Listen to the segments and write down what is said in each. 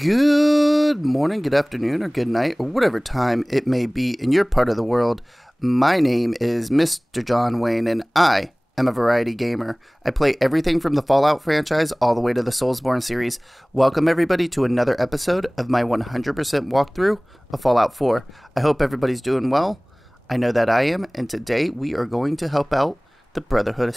Good morning, good afternoon, or good night, or whatever time it may be in your part of the world. My name is Mr. John Wayne, and I am a variety gamer. I play everything from the Fallout franchise all the way to the Soulsborne series. Welcome, everybody, to another episode of my 100% walkthrough of Fallout 4. I hope everybody's doing well. I know that I am, and today we are going to help out the Brotherhood of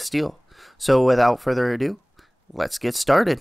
Steel. So, without further ado, let's get started.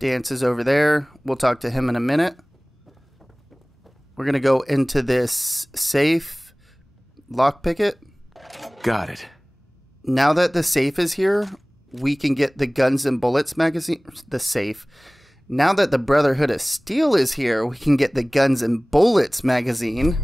Danse is over there. We'll talk to him in a minute. We're going to go into this safe, lockpick it. Got it. Now that the safe is here, we can get the Guns and Bullets magazine. The safe. Now that the Brotherhood of Steel is here, we can get the Guns and Bullets magazine.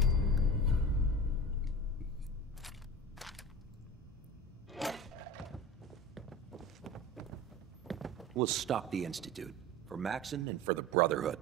We'll stop the Institute for Maxon and for the Brotherhood.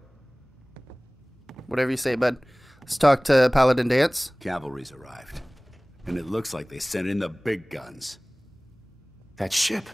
Whatever you say, bud. Let's talk to Paladin Danse. Cavalry's arrived. And it looks like they sent in the big guns. That ship.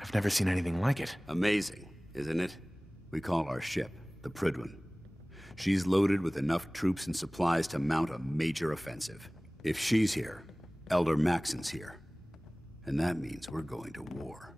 I've never seen anything like it. Amazing, isn't it? We call our ship the Prydwen. She's loaded with enough troops and supplies to mount a major offensive. If she's here, Elder Maxon's here. And that means we're going to war.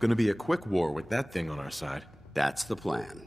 Gonna be a quick war with that thing on our side. That's the plan.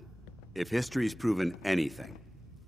If history's proven anything,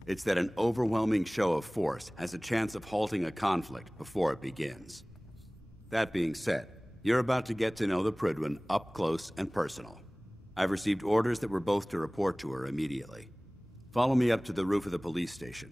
it's that an overwhelming show of force has a chance of halting a conflict before it begins. That being said, you're about to get to know the Prydwen up close and personal. I've received orders that we're both to report to her immediately. Follow me up to the roof of the police station.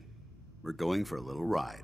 We're going for a little ride.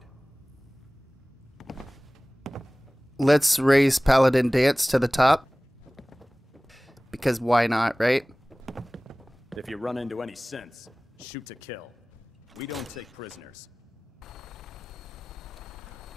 Let's raise Paladin Danse to the top. Because why not, right? If you run into any synths, shoot to kill. We don't take prisoners.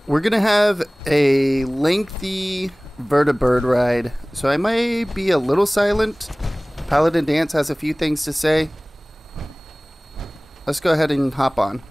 We're gonna have a lengthy vertibird ride, so I might be a little silent. Paladin Danse has a few things to say. Let's go ahead and hop on.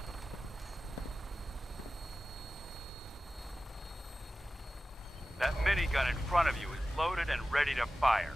That minigun in front of you is loaded and ready to fire.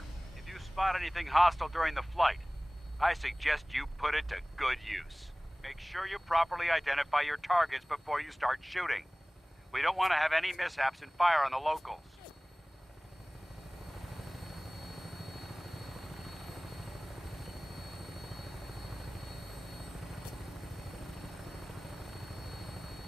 Spot anything hostile during the flight, I suggest you put it to good use. Make sure you properly identify your targets before you start shooting. We don't want to have any mishaps and fire on the locals.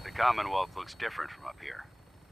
The Commonwealth looks different from up here,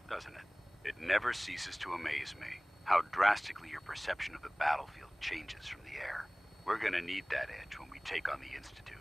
doesn't it? It never ceases to amaze me how drastically your perception of the battlefield changes from the air. We're gonna need that edge when we take on the Institute.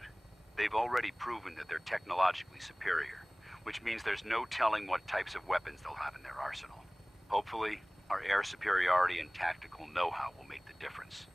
They've already proven that they're technologically superior, which means there's no telling what types of weapons they'll have in their arsenal. Hopefully, our air superiority and tactical know-how will make the difference.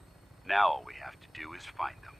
Now all we have to do is find them.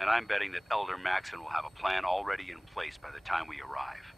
And I'm betting that Elder Maxon will have a plan already in place by the time we arrive.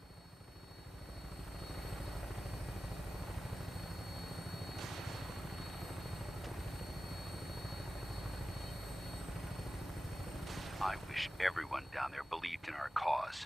I wish everyone down there believed in our cause.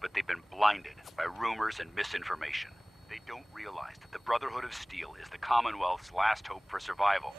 But they've been blinded by rumors and misinformation. They don't realize that the Brotherhood of Steel is the Commonwealth's last hope for survival.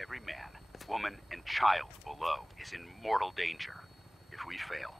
Every man, woman, and child below is in mortal danger. If we fail,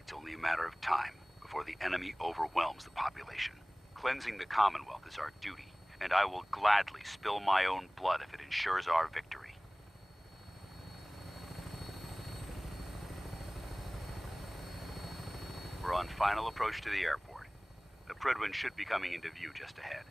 it's only a matter of time before the enemy overwhelms the population. Cleansing the Commonwealth is our duty, and I will gladly spill my own blood if it ensures our victory. We're on final approach to the airport. The Prydwen should be coming into view just ahead.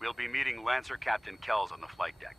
We'll be meeting Lancer Captain Kells on the flight deck.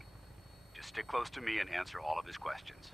Just stick close to me and answer all of his questions.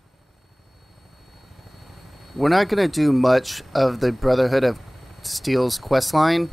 We're not gonna do much of the Brotherhood of Steel's quest line,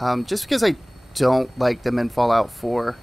um, just because I don't like them in Fallout 4.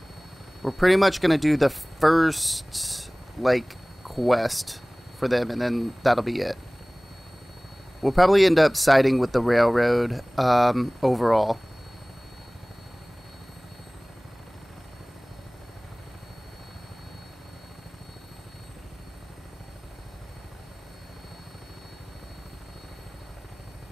We're pretty much gonna do the first like quest for them, and then that'll be it. We'll probably end up siding with the railroad um, overall.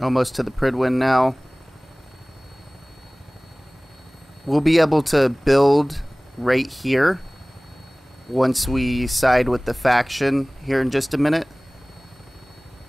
Almost to the Prydwen now. We'll be able to build right here once we side with the faction here in just a minute.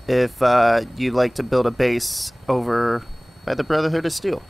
If uh, you'd like to build a base over by the Brotherhood of Steel.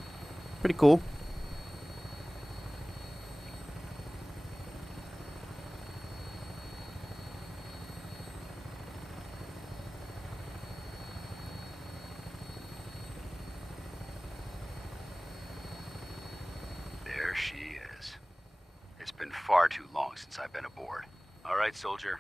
Pretty cool. There she is. It's been far too long since I've been aboard. All right, soldier.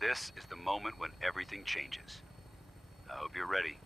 This is the moment when everything changes. I hope you're ready.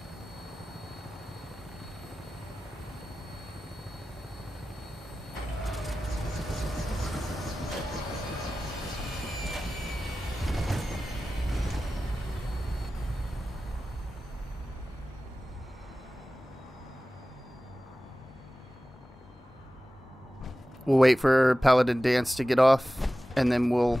We'll wait for Paladin Danse to get off, and then we'll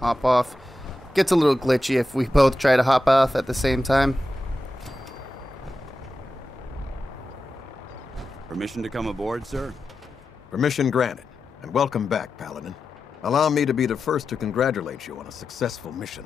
hop off. Gets a little glitchy if we both try to hop off at the same time. Permission to come aboard, sir? Permission granted, and welcome back, Paladin. Allow me to be the first to congratulate you on a successful mission.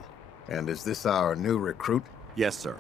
And is this our new recruit? Yes, sir.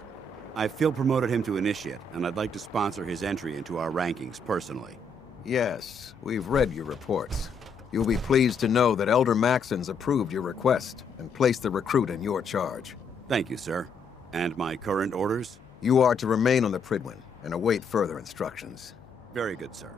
I feel promoted him to initiate, and I'd like to sponsor his entry into our rankings personally. Yes, we've read your reports. You'll be pleased to know that Elder Maxon's approved your request and placed the recruit in your charge. Thank you, sir. And my current orders? You are to remain on the Prydwen and await further instructions. Very good, sir.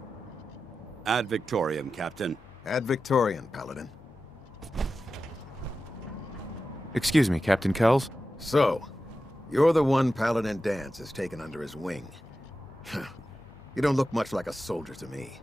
Ad Victoriam, Captain. Ad Victoriam, Paladin. Excuse me, Captain Kells? So, you're the one Paladin Danse has taken under his wing. you don't look much like a soldier to me.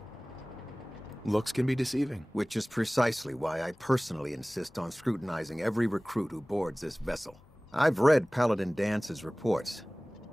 Looks can be deceiving. Which is precisely why I personally insist on scrutinizing every recruit who boards this vessel. I've read Paladin Danse's reports.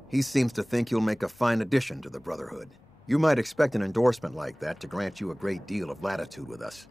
He seems to think you'll make a fine addition to the Brotherhood. You might expect an endorsement like that to grant you a great deal of latitude with us.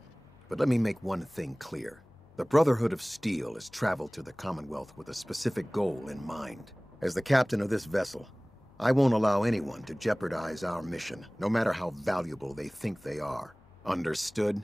But let me make one thing clear. The Brotherhood of Steel has traveled to the Commonwealth with a specific goal in mind. As the captain of this vessel, I won't allow anyone to jeopardize our mission, no matter how valuable they think they are. Understood?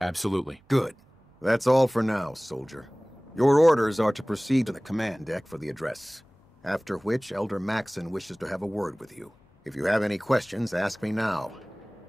Absolutely. Good. That's all for now, soldier. Your orders are to proceed to the command deck for the address. After which, Elder Maxon wishes to have a word with you. If you have any questions, ask me now.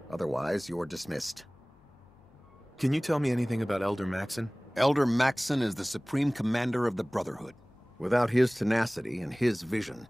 Otherwise, you're dismissed. Can you tell me anything about Elder Maxon? Elder Maxon is the supreme commander of the Brotherhood. Without his tenacity and his vision,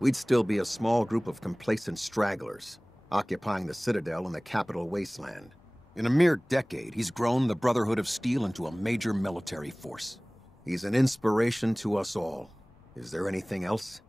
we'd still be a small group of complacent stragglers, occupying the Citadel in the capital wasteland. In a mere decade, he's grown the Brotherhood of Steel into a major military force. He's an inspiration to us all. Is there anything else?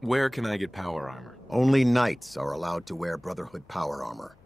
Where can I get power armor? Only knights are allowed to wear Brotherhood power armor.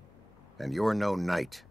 And you're no knight.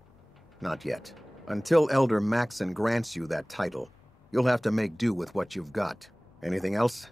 Not yet. Until Elder Maxon grants you that title, you'll have to make do with what you've got. Anything else?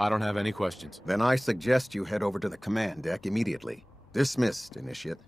I don't have any questions. Then I suggest you head over to the command deck immediately. Dismissed, Initiate.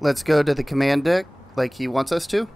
Let's go to the command deck like he wants us to.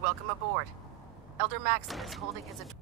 Welcome aboard. Elder Maxon is holding his. ad-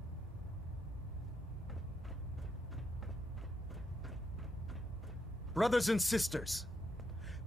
Brothers and sisters,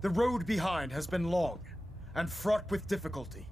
the road behind has been long and fraught with difficulty.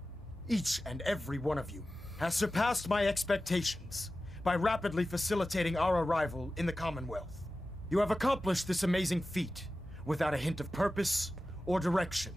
Each and every one of you has surpassed my expectations by rapidly facilitating our arrival in the Commonwealth. You have accomplished this amazing feat without a hint of purpose or direction.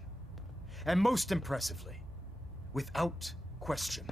And most impressively, without question.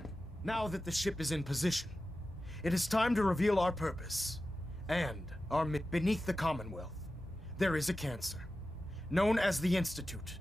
Now that the ship is in position, it is time to reveal our purpose and our beneath the Commonwealth. There is a cancer, known as the Institute.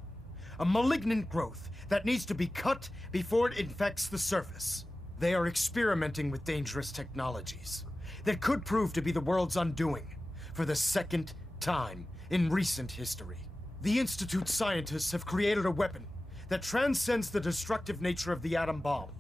A malignant growth that needs to be cut before it infects the surface. They are experimenting with dangerous technologies that could prove to be the world's undoing for the second time in recent history. The Institute's scientists have created a weapon that transcends the destructive nature of the atom bomb.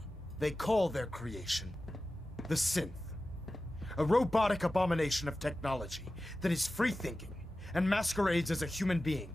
They call their creation the synth. A robotic abomination of technology that is free thinking and masquerades as a human being.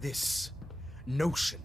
This notion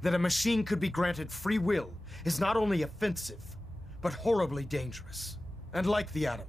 that a machine could be granted free will is not only offensive, but horribly dangerous. And like the atom,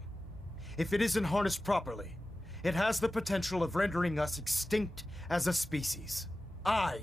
if it isn't harnessed properly, it has the potential of rendering us extinct as a species. I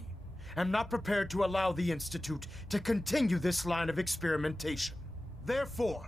am not prepared to allow the Institute to continue this line of experimentation. Therefore,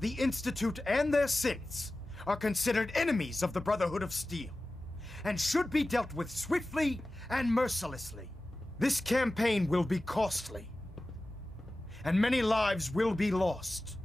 the Institute and their synths are considered enemies of the Brotherhood of Steel, and should be dealt with swiftly and mercilessly. This campaign will be costly, and many lives will be lost.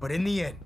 But in the end,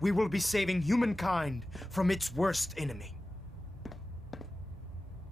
we will be saving humankind from its worst enemy.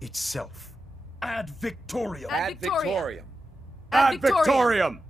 Itself. Ad Victoriam. Ad Victoriam. Ad Victoriam!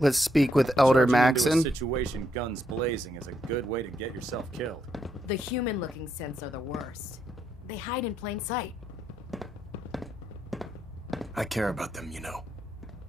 Let's speak with Elder Charging into Maxon. situation guns blazing is a good way to get yourself killed. The human looking synths are the worst. They hide in plain sight. I care about them, you know.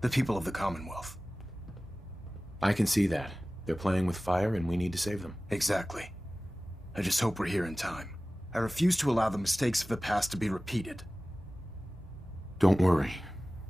The people of the Commonwealth. I can see that. They're playing with fire and we need to save them. Exactly. I just hope we're here in time. I refuse to allow the mistakes of the past to be repeated. Don't worry.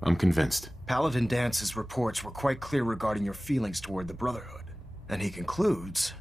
I'm convinced. Paladin Danse's reports were quite clear regarding your feelings toward the Brotherhood. And he concludes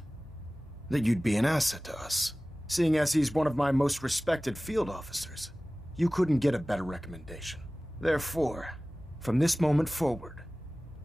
that you'd be an asset to us. Seeing as he's one of my most respected field officers, you couldn't get a better recommendation. Therefore, from this moment forward,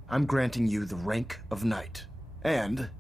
I'm granting you the rank of Knight. And,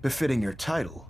befitting your title,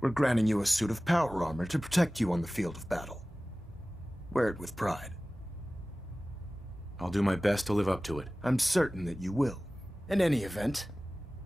we're granting you a suit of power armor to protect you on the field of battle. Wear it with pride. I'll do my best to live up to it. I'm certain that you will. In any event,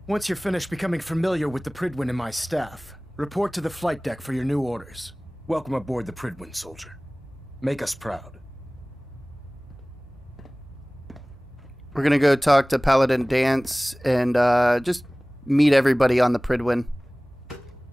once you're finished becoming familiar with the Prydwen and my staff, report to the flight deck for your new orders. Welcome aboard the Prydwen, soldier. Make us proud. We're gonna go talk to Paladin Danse and uh, just meet everybody on the Prydwen.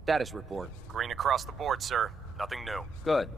Status report. Green across the board, sir. Nothing new. Good.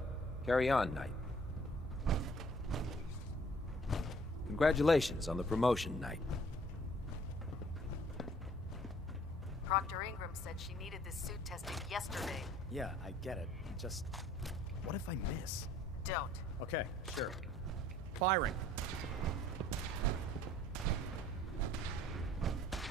Carry on, Knight. Congratulations on the promotion, Knight. Proctor Ingram said she needed this suit tested yesterday. Yeah, I get it. Just, what if I miss? Don't. Okay, sure. Firing.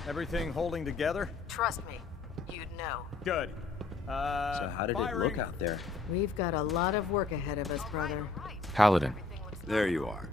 Everything holding together? Trust me, you'd know. Good. Uh, So how did it look out there? We've got a lot of work ahead of us, brother. Paladin. Everything looks There you are.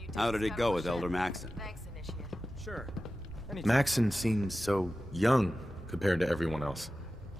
You How did did it go with establish Elder it. Maxon? Thanks, Initiate. Sure. Anytime. Maxon seems so young compared to everyone else.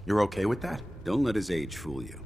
You're okay with that? Don't let his age fool you.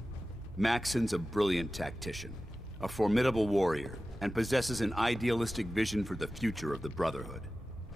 Maxon's a brilliant tactician, a formidable warrior, and possesses an idealistic vision for the future of the Brotherhood.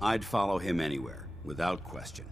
I'd follow him anywhere, without question.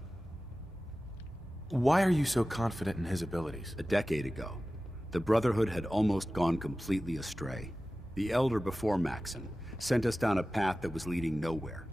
Why are you so confident in his abilities? A decade ago, the Brotherhood had almost gone completely astray. The Elder before Maxon sent us down a path that was leading nowhere.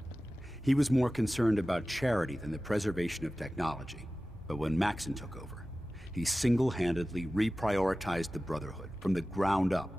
He was more concerned about charity than the preservation of technology. But when Maxon took over, he single-handedly reprioritized the Brotherhood from the ground up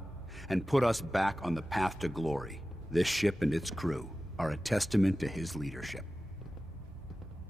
and put us back on the path to glory. This ship and its crew are a testament to his leadership.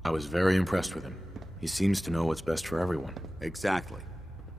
I was very impressed with him. He seems to know what's best for everyone. Exactly.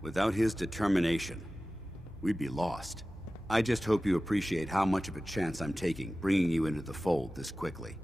Without his determination, we'd be lost. I just hope you appreciate how much of a chance I'm taking bringing you into the fold this quickly.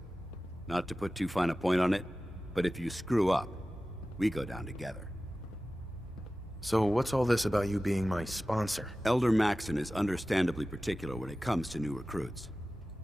Not to put too fine a point on it, but if you screw up, we go down together. So what's all this about you being my sponsor? Elder Maxon is understandably particular when it comes to new recruits.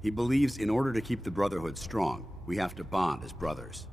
He believes in order to keep the Brotherhood strong, we have to bond as brothers.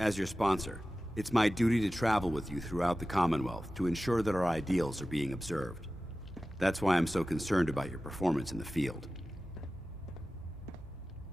As your sponsor, it's my duty to travel with you throughout the Commonwealth to ensure that our ideals are being observed. That's why I'm so concerned about your performance in the field.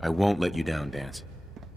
I won't let you down, Danse.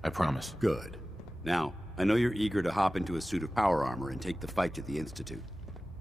I promise. Good. Now, I know you're eager to hop into a suit of power armor and take the fight to the Institute.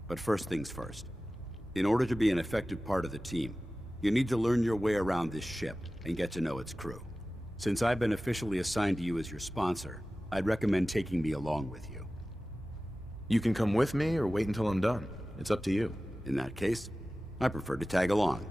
But first things first. In order to be an effective part of the team, you need to learn your way around this ship and get to know its crew. Since I've been officially assigned to you as your sponsor, I'd recommend taking me along with you. You can come with me or wait until I'm done. It's up to you. In that case, I prefer to tag along.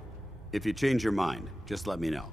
If you change your mind, just let me know.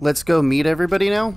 Let's go meet everybody now.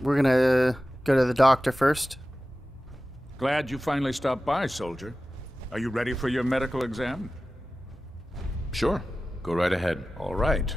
we're gonna go to the doctor first. Glad you finally stopped by, soldier. Are you ready for your medical exam? Sure. Go right ahead. All right.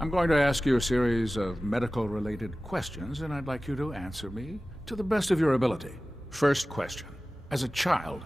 I'm going to ask you a series of medical related questions, and I'd like you to answer me to the best of your ability. First question As a child,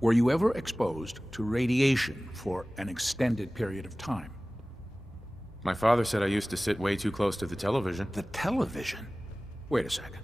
were you ever exposed to radiation for an extended period of time? My father said I used to sit way too close to the television. The television? Wait a second.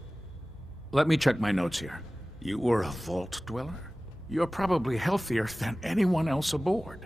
Let me check my notes here. You were a vault dweller? You're probably healthier than anyone else aboard.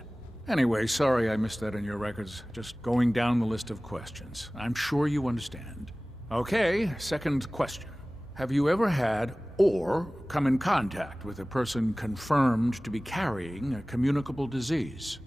Anyway, sorry I missed that in your records. Just going down the list of questions. I'm sure you understand. Okay, second question. Have you ever had or come in contact with a person confirmed to be carrying a communicable disease?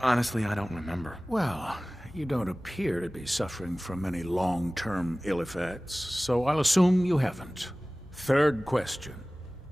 Honestly, I don't remember. Well, you don't appear to be suffering from any long term ill effects, so I'll assume you haven't. Third question.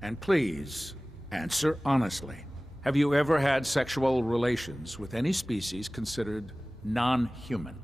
And please, answer honestly. Have you ever had sexual relations with any species considered non human?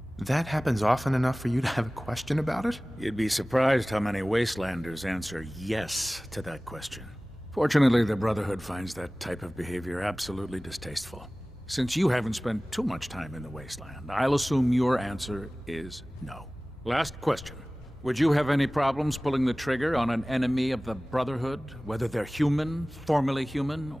That happens often enough for you to have a question about it? You'd be surprised how many Wastelanders answer yes to that question. Fortunately, the Brotherhood finds that type of behavior absolutely distasteful. Since you haven't spent too much time in the Wasteland, I'll assume your answer is no. Last question. Would you have any problems pulling the trigger on an enemy of the Brotherhood, whether they're human, formerly human,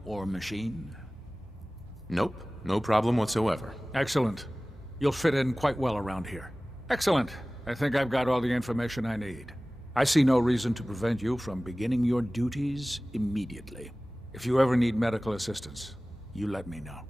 or machine? Nope. No problem whatsoever. Excellent. You'll fit in quite well around here. Excellent. I think I've got all the information I need. I see no reason to prevent you from beginning your duties immediately. If you ever need medical assistance, you let me know.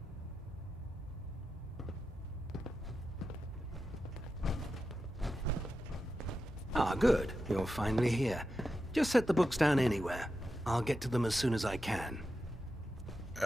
Ah, good. You're finally here. Just set the books down anywhere. I'll get to them as soon as I can.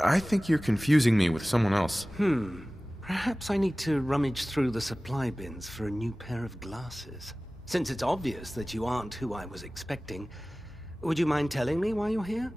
I think you're confusing me with someone else. Hmm. Perhaps I need to rummage through the supply bins for a new pair of glasses. Since it's obvious that you aren't who I was expecting, would you mind telling me why you're here?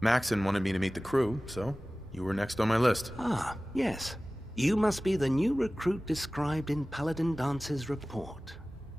Maxon wanted me to meet the crew, so you were next on my list. Ah, yes. You must be the new recruit described in Paladin Danse's report.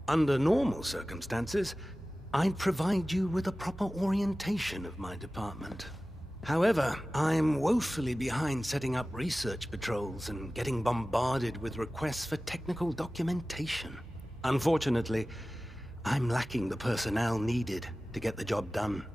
Under normal circumstances, I'd provide you with a proper orientation of my department. However, I'm woefully behind setting up research patrols and getting bombarded with requests for technical documentation. Unfortunately, I'm lacking the personnel needed to get the job done.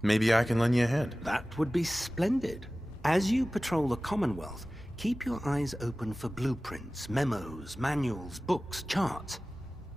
Maybe I can lend you a hand. That would be splendid. As you patrol the Commonwealth, keep your eyes open for blueprints, memos, manuals, books, charts.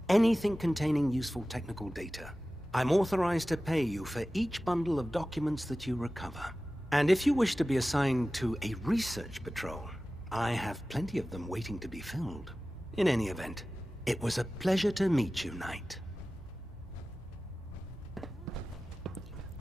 Anything containing useful technical data. I'm authorized to pay you for each bundle of documents that you recover. And if you wish to be assigned to a research patrol, I have plenty of them waiting to be filled. In any event, it was a pleasure to meet you, Knight.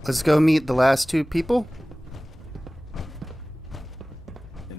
Let's go meet the last two people.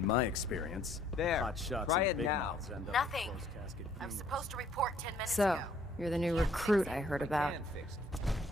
In my experience, There, hot shots try and it big now. mouths end up Nothing. with closed casket I'm supposed to report 10 minutes So, ago. you're the new recruit I heard about.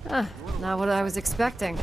Huh, not what I was expecting.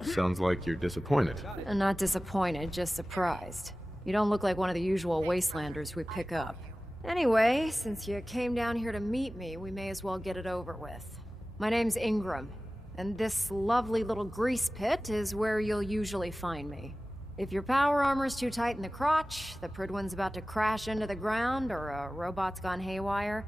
Sounds like you're disappointed. I'm not disappointed, just surprised. You don't look like one of the usual wastelanders we pick up. Anyway, since you came down here to meet me, we may as well get it over with. My name's Ingram, and this lovely little grease pit is where you'll usually find me. If your power armor's too tight in the crotch, the Prydwen's about to crash into the ground, or a robot's gone haywire,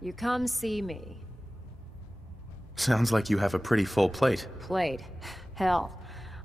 you come see me. Sounds like you have a pretty full plate. Plate? Hell,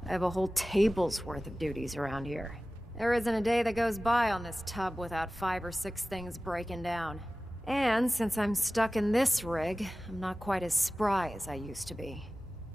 I have a whole table's worth of duties around here. There isn't a day that goes by on this tub without five or six things breaking down. And since I'm stuck in this rig, I'm not quite as spry as I used to be.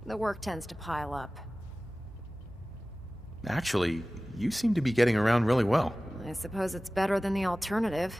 The work tends to pile up. Actually, you seem to be getting around really well. I suppose it's better than the alternative.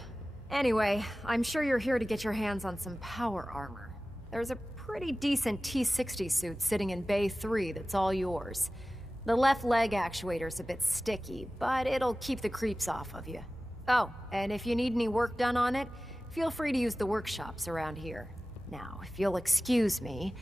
Anyway, I'm sure you're here to get your hands on some power armor. There's a pretty decent T-60 suit sitting in Bay 3 that's all yours. The left leg actuator's a bit sticky, but it'll keep the creeps off of you. Oh, and if you need any work done on it, feel free to use the workshops around here. Now, if you'll excuse me,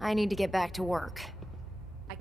I need to get back to work.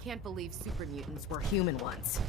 I can't believe super mutants were human ones.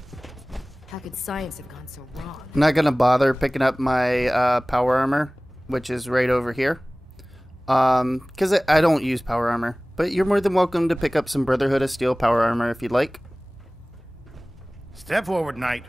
How could science have gone so wrong? I'm not gonna bother picking up my uh, power armor which is right over here. Um, because I, I don't use power armor, but you're more than welcome to pick up some Brotherhood of Steel power armor if you'd like. Step forward, Knight.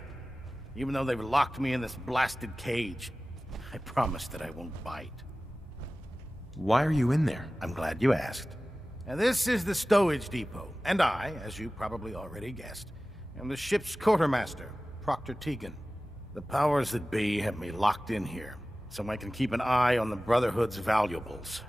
Even though they've locked me in this blasted cage, I promise that I won't bite. Why are you in there? I'm glad you asked. And this is the stowage depot, and I, as you probably already guessed, am the ship's quartermaster, Proctor Teagan. The powers that be have me locked in here, so I can keep an eye on the Brotherhood's valuables.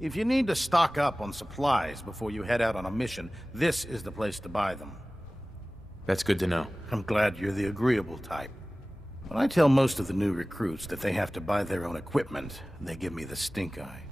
If you need to stock up on supplies before you head out on a mission, this is the place to buy them. That's good to know. I'm glad you're the agreeable type. When I tell most of the new recruits that they have to buy their own equipment, they give me the stink eye.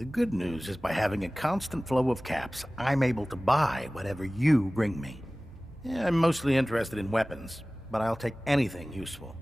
The good news is by having a constant flow of caps, I'm able to buy whatever you bring me. Yeah, I'm mostly interested in weapons, but I'll take anything useful.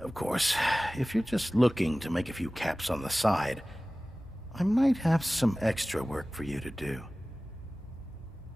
Of course, if you're just looking to make a few caps on the side, I might have some extra work for you to do.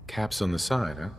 Caps on the side, huh?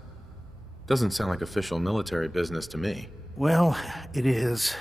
Doesn't sound like official military business to me. Well, it is,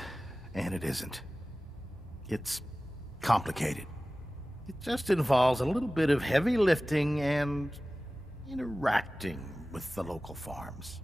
and it isn't. It's complicated. It just involves a little bit of heavy lifting and interacting with the local farms.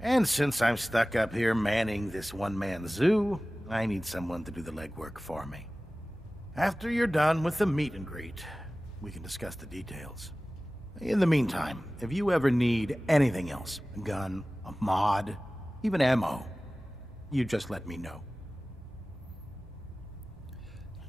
And since I'm stuck up here manning this one-man zoo, I need someone to do the legwork for me. After you're done with the meet and greet, we can discuss the details. In the meantime, if you ever need anything else, a gun, a mod, even ammo, you just let me know.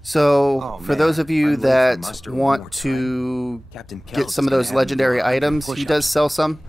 So, Oh, for man. those of you I'm ready for that muster one more want to get some of those legendary items, he does sell some.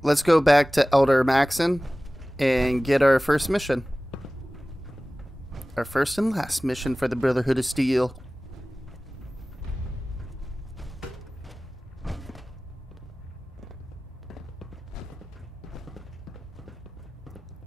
Let's go back to Elder Maxon and get our first mission. Our first and last mission for the Brotherhood of Steel.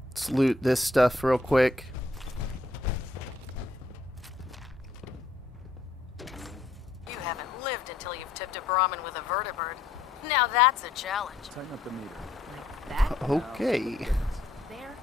Let's loot this stuff real quick. You haven't lived until you've tipped a Brahmin with a vertibird. Now that's a challenge. Tighten up the meter. That? Uh, okay. There?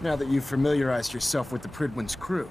Now that you've familiarized yourself with the Prydwen's crew,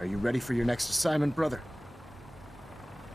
are you ready for your next assignment, brother?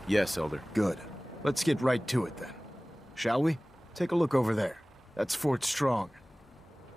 Yes, Elder. Good. Let's get right to it then. Shall we? Take a look over there. That's Fort Strong.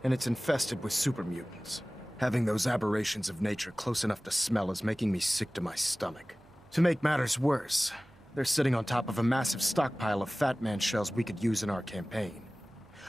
And it's infested with super mutants. Having those aberrations of nature close enough to smell is making me sick to my stomach. To make matters worse, they're sitting on top of a massive stockpile of Fat Man shells we could use in our campaign.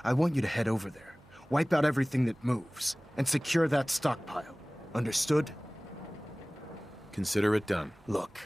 I want you to head over there, wipe out everything that moves, and secure that stockpile. Understood? Consider it done. Look,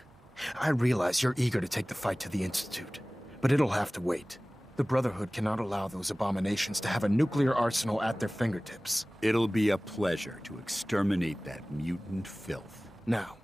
I realize you're eager to take the fight to the Institute, but it'll have to wait. The Brotherhood cannot allow those abominations to have a nuclear arsenal at their fingertips. It'll be a pleasure to exterminate that mutant filth. Now,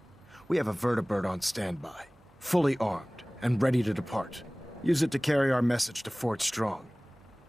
we have a vertibird on standby, fully armed and ready to depart. Use it to carry our message to Fort Strong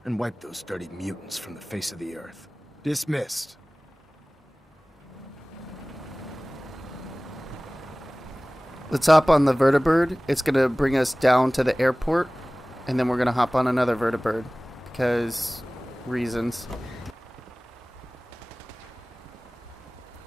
and wipe those dirty mutants from the face of the earth. Dismissed. Let's hop on the vertibird. It's going to bring us down to the airport, and then we're going to hop on another vertibird because reasons.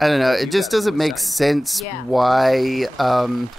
I don't know. It just doesn't make sense Yeah. why um,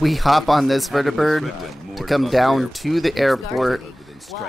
we hop on this vertibird to come down to the airport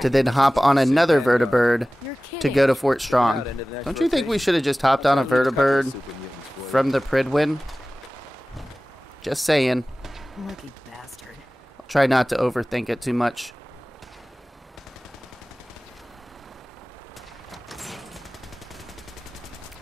to then hop on another vertibird to go to Fort Strong. Don't you think we should have just hopped on a vertibird from the Prydwen? Just saying. Lucky bastard. I'll try not to overthink it too much.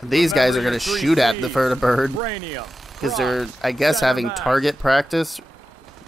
These guys are going to shoot at the vertibird because they're, I guess, having target practice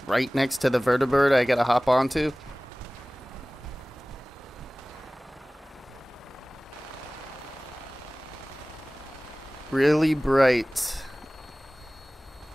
right next to the vertibird I got to hop onto. Really bright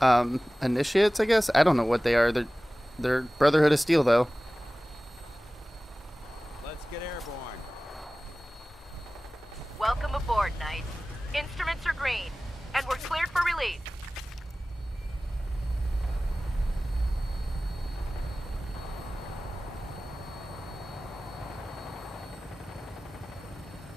um, initiates, I guess. I don't know what they are. They're they're Brotherhood of Steel, though. Let's get airborne. Welcome aboard, Knight. Instruments are green, and we're cleared for release.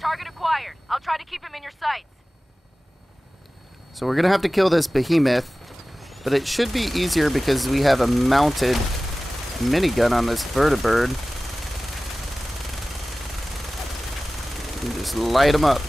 Target acquired. I'll try to keep him in your sights. So we're gonna have to kill this behemoth, but it should be easier because we have a mounted minigun on this vertibird. And just light them up.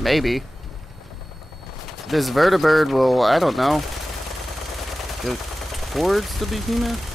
Maybe. This vertibird will, I don't know, go towards the behemoth?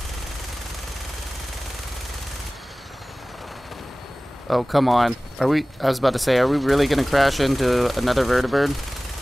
Oh, come on. Are we, I was about to say, are we really going to crash into another vertibird?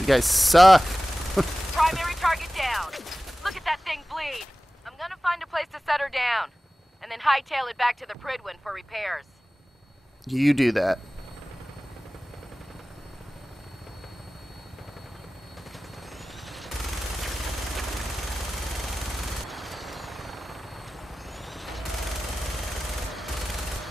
You guys suck. Primary target down. Look at that thing bleed. I'm gonna find a place to set her down. And then hightail it back to the Prydwen for repairs. You do that.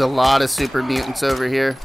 There's a lot of super mutants over here.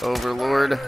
Overlord.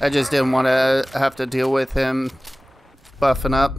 I just didn't want to have to deal with him buffing up.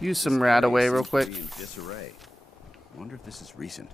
Use some RadAway real quick. Disarray. Wonder if this is recent.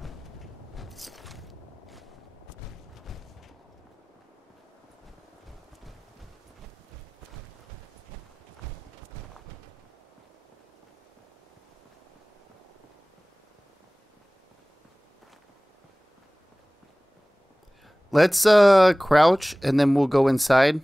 Let's uh crouch and then we'll go inside.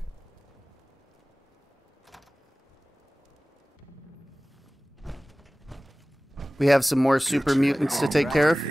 We have some more super mutants to take care of.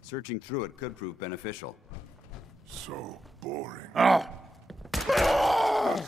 Searching through it could prove beneficial. So boring. Ah!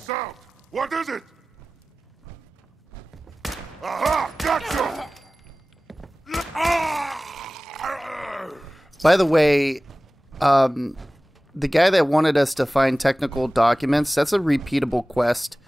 Sound! What is it? Aha! Gotcha! By the way, um, the guy that wanted us to find technical documents, that's a repeatable quest.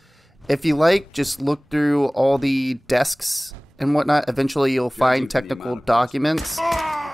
If you like, just look through all the desks and whatnot. Eventually, you'll find technical documents,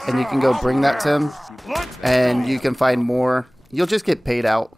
and you can go bring that to him, and you can find more. You'll just get paid out.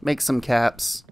Make some caps.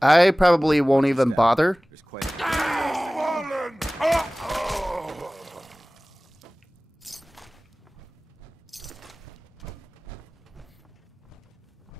I probably won't even bother.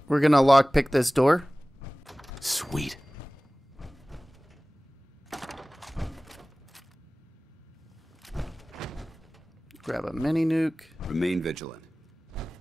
We're gonna lockpick this door. Sweet. Grab a mini nuke. Remain vigilant.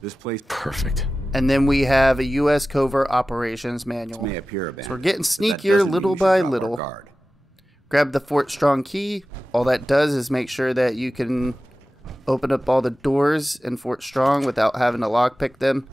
This place Perfect. And then we have a U.S. Covert Operations Manual. This may appear So abandoned. we're getting sneakier little by little. guard. Grab the Fort Strong key. All that does is make sure that you can open up all the doors in Fort Strong without having to lockpick them.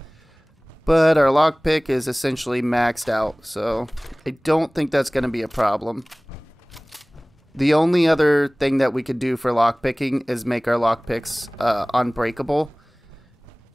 But our lockpick is essentially maxed out, so I don't think that's going to be a problem. The only other thing that we could do for lockpicking is make our lockpicks uh, unbreakable.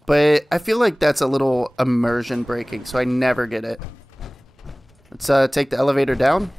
But I feel like that's a little immersion breaking, so I never get it. Let's uh, take the elevator down.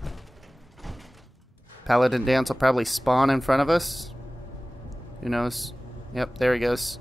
Paladin Danse will probably spawn in front of us. Who knows? Yep, there he goes.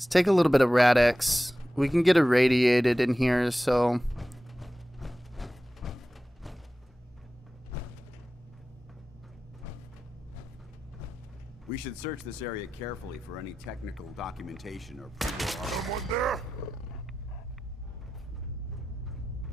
Let's take a little bit of Rad-X. We can get irradiated in here, so... We should search this area carefully for any technical documentation or pre-war Someone there?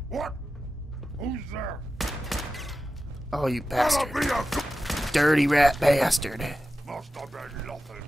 What? Who's there? Oh, you That'll bastard. be a. Dirty rat bastard. Must have been nothing.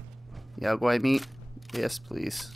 Yao Guai meat? Yes, please.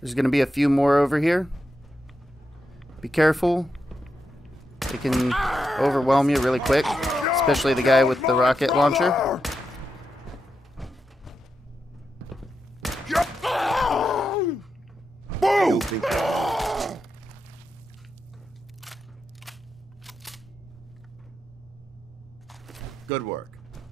There's going to be a few more over here. Be careful. They can overwhelm you really quick, especially the guy with the rocket launcher.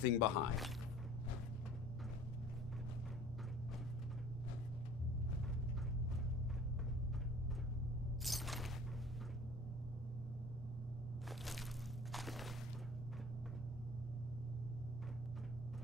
Behind.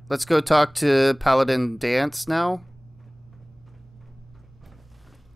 Let's go talk to Paladin Danse now.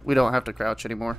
We don't have to crouch anymore.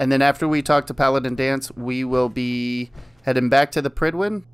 And then after we talk to Paladin Danse, we will be heading back to the Prydwen.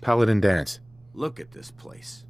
Paladin Danse. Look at this place.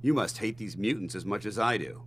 You must hate these mutants as much as I do.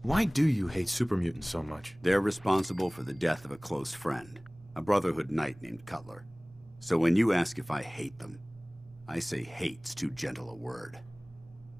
Why do you hate super mutants so much? They're responsible for the death of a close friend, a Brotherhood knight named Cutler. So when you ask if I hate them, I say hate's too gentle a word.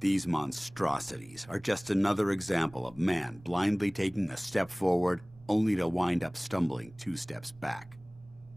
These monstrosities are just another example of man blindly taking a step forward only to wind up stumbling two steps back.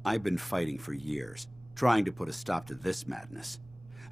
I've been fighting for years, trying to put a stop to this madness.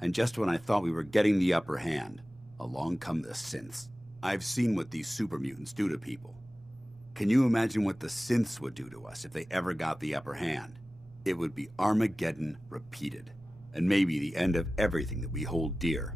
And just when I thought we were getting the upper hand, along come the synths. I've seen what these super mutants do to people. Can you imagine what the synths would do to us if they ever got the upper hand? It would be Armageddon repeated, and maybe the end of everything that we hold dear.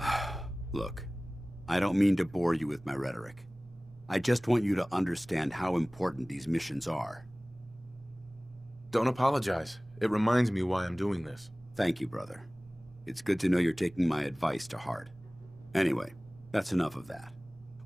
Look, I don't mean to bore you with my rhetoric. I just want you to understand how important these missions are. Don't apologize. It reminds me why I'm doing this. Thank you, brother. It's good to know you're taking my advice to heart. Anyway, that's enough of that.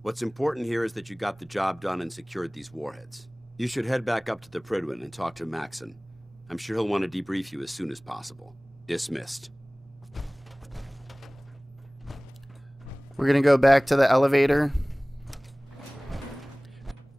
What's important here is that you got the job done and secured these warheads. You should head back up to the Prydwen and talk to Maxon. I'm sure he'll want to debrief you as soon as possible. Dismissed. We're going to go back to the elevator.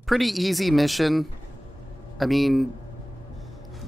Pretty easy mission. I mean,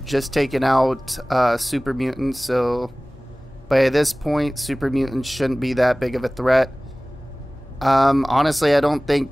just taking out uh, super mutants, so by this point, super mutants shouldn't be that big of a threat. Um, honestly, I don't think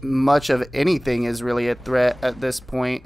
much of anything is really a threat at this point.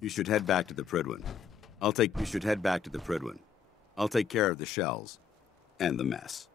You should head back to the Prydwen. I'll take. You should head back to the Prydwen. I'll take care of the shells, and the mess.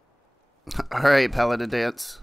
All right, Paladin Danse.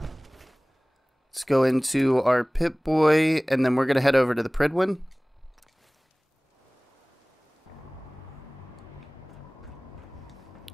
Let's go into our Pip Boy, and then we're gonna head over to the Prydwen.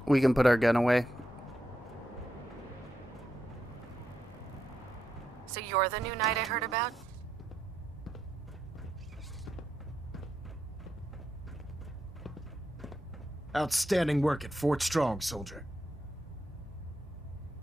We can put our gun away. So you're the new knight I heard about? Outstanding work at Fort Strong, soldier.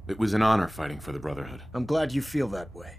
It was an honor fighting for the Brotherhood. I'm glad you feel that way.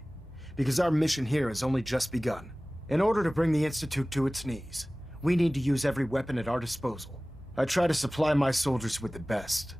Because our mission here has only just begun. In order to bring the Institute to its knees, we need to use every weapon at our disposal. I try to supply my soldiers with the best.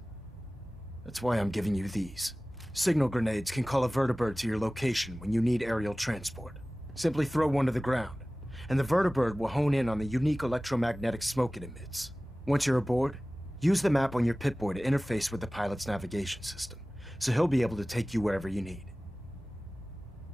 That's why I'm giving you these. Signal grenades can call a vertibird to your location when you need aerial transport. Simply throw one to the ground, and the vertibird will hone in on the unique electromagnetic smoke it emits. Once you're aboard, use the map on your Pip-Boy to interface with the pilot's navigation system, so he'll be able to take you wherever you need.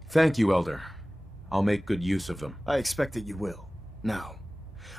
Thank you, Elder. I'll make good use of them. I expect that you will. Now,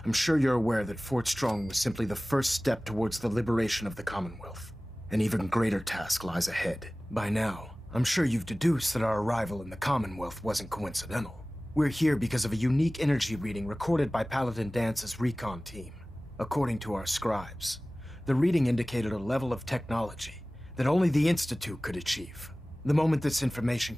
I'm sure you're aware that Fort Strong was simply the first step towards the liberation of the Commonwealth. An even greater task lies ahead. By now, I'm sure you've deduced that our arrival in the Commonwealth wasn't coincidental. We're here because of a unique energy reading recorded by Paladin Danse's recon team. According to our scribes, the reading indicated a level of technology that only the Institute could achieve. The moment this information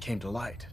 came to light,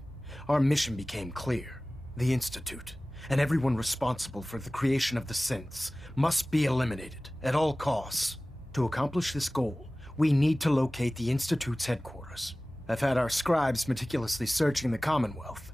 our mission became clear. The Institute, and everyone responsible for the creation of the synths, must be eliminated at all costs. To accomplish this goal, we need to locate the Institute's headquarters. I've had our scribes meticulously searching the Commonwealth,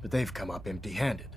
but they've come up empty-handed.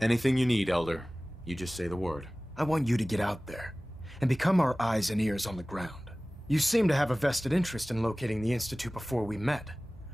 Anything you need, Elder. You just say the word. I want you to get out there and become our eyes and ears on the ground. You seem to have a vested interest in locating the Institute before we met,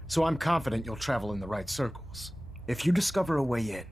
so I'm confident you'll travel in the right circles. If you discover a way in,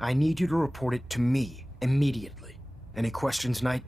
I need you to report it to me immediately. Any questions, Knight?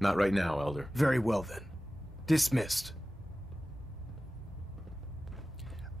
Not right now, Elder. Very well then. Dismissed.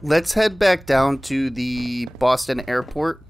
Let's head back down to the Boston airport.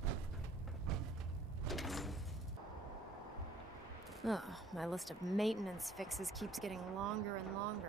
My list of maintenance fixes keeps getting longer and longer.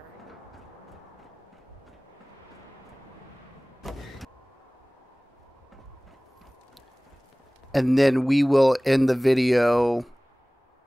And then we will end the video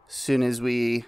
soon as we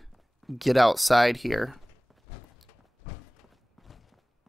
get outside here.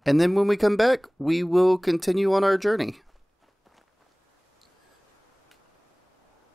And then when we come back, we will continue on our journey.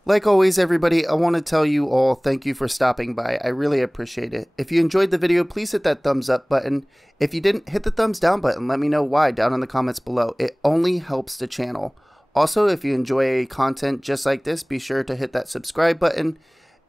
Like always, everybody, I want to tell you all thank you for stopping by. I really appreciate it. If you enjoyed the video, please hit that thumbs up button. If you didn't, hit the thumbs down button. Let me know why down in the comments below. It only helps the channel. Also, if you enjoy content just like this, be sure to hit that subscribe button.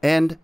And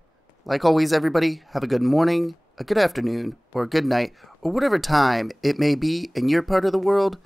like always, everybody, have a good morning, a good afternoon, or a good night, or whatever time it may be in your part of the world.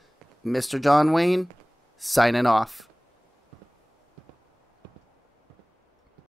Mr. John Wayne, signing off.